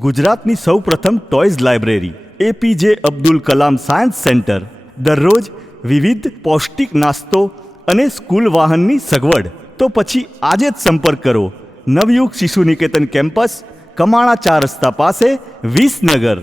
ગુજરાતની સૌપ્રથમ toys library APJ Abdul Kalam science centre, દરરોજ વિવિધ પૌષ્ટિક નાસ્તો અને સ્કૂલ વાહનની સગવડ. તો પછી આજે જ સંપર્ક કરો. નવયુગ શિશુ નિકેતન કેમ્પસ, કમાણા ચાર રસ્તા પાસે, વિસનગર.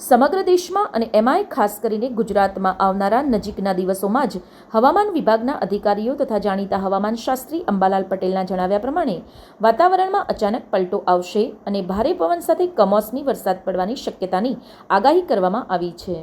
સમગ્ર દેશમાં અને એમાંય ખાસ કરીને ગુજરાતમાં આવનારા નજીકના દિવસોમાં જ હવામાન વિભાગના અધિકારીઓ તથા જાણીતા હવામાન શાસ્ત્રી અંબાલાલ પટેલના જણાવ્યા પ્રમાણે વાતાવરણમાં અચાનક પલટો આવશે અને ભારે પવન સાથે કમોસમી વરસાદ પડવાની શક્યતાની આગાહી કરવામાં આવી છે.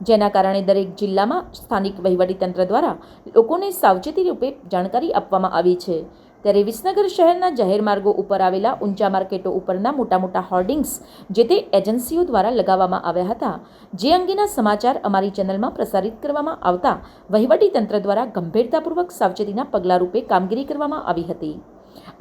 જેના કારણે દરેક જિલ્લામાં સ્થાનિક વહીવટીતંત્ર દ્વારા લોકોને સાવચેતી રૂપે જાણકારી આપવામાં આવી છે. ત્યારે વિસનગર શહેરના જાહેર માર્ગો ઉપર આવેલા ઊંચા માર્કેટો ઉપરના મોટા મોટા હોર્ડિંગ્સ જે તે એજન્સીઓ દ્વારા લગાવવામાં આવ્યા હતા, જે અંગેના સમાચાર અમારી ચેનલમાં પ્રસારિત કરવામાં આવતા વહીવટીતંત્ર દ્વારા ગંભીરતાપૂર્વક સાવચેતીના પગલાં રૂપે કામગીરી કરવામાં આવી હતી.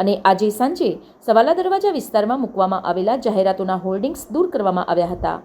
અને આજે સાંજે સવાલા દરવાજા વિસ્તારમાં મૂકવામાં આવેલા જાહેરાતોના હોર્ડિંગ્સ દૂર કરવામાં આવ્યા હતા.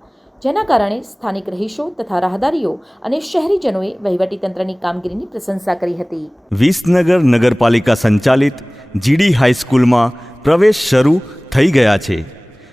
જેના કારણે સ્થાનિક રહીશો તથા રાહદારીઓ અને શહેરીજનોએ વહીવટીતંત્રની કામગીરીની પ્રશંસા કરી હતી. વિસનગર નગરપાલિકા સંચાલિત જીડી હાઈસ્કૂલમાં પ્રવેશ શરૂ થઈ ગયા છે.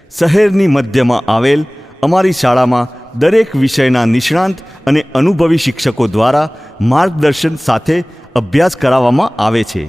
શહેરની મધ્યમાં આવેલ અમારી શાળામાં દરેક વિષયના નિષ્ણાંત અને અનુભવી શિક્ષકો દ્વારા માર્ગદર્શન સાથે અભ્યાસ કરાવવામાં આવે છે.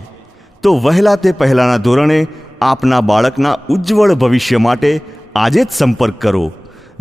તો વહેલા તે પહેલાંના ધોરણે આપના બાળકના ઉજ્જવળ ભવિષ્ય માટે આજે જ સંપર્ક કરો.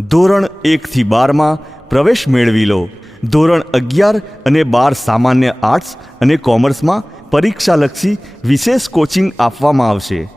ધોરણ એકથી બારમાં પ્રવેશ મેળવી લો. ધોરણ અગિયાર અને બાર સામાન્ય આર્ટ્સ અને કોમર્સમાં પરીક્ષાલક્ષી વિશેષ કોચિંગ આપવામાં આવશે.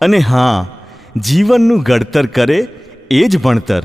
અને હા, જીવનનું ઘડતર કરે એ જ ભણતર.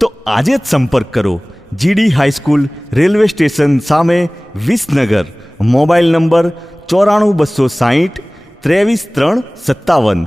તો આજે જ સંપર્ક કરો. જીડી હાઈસ્કૂલ રેલવે સ્ટેશન સામે વિસનગર. મોબાઈલ નંબર ચોરાણું બસો સાહીઠ, ત્રેવીસ ત્રણ સત્તાવન.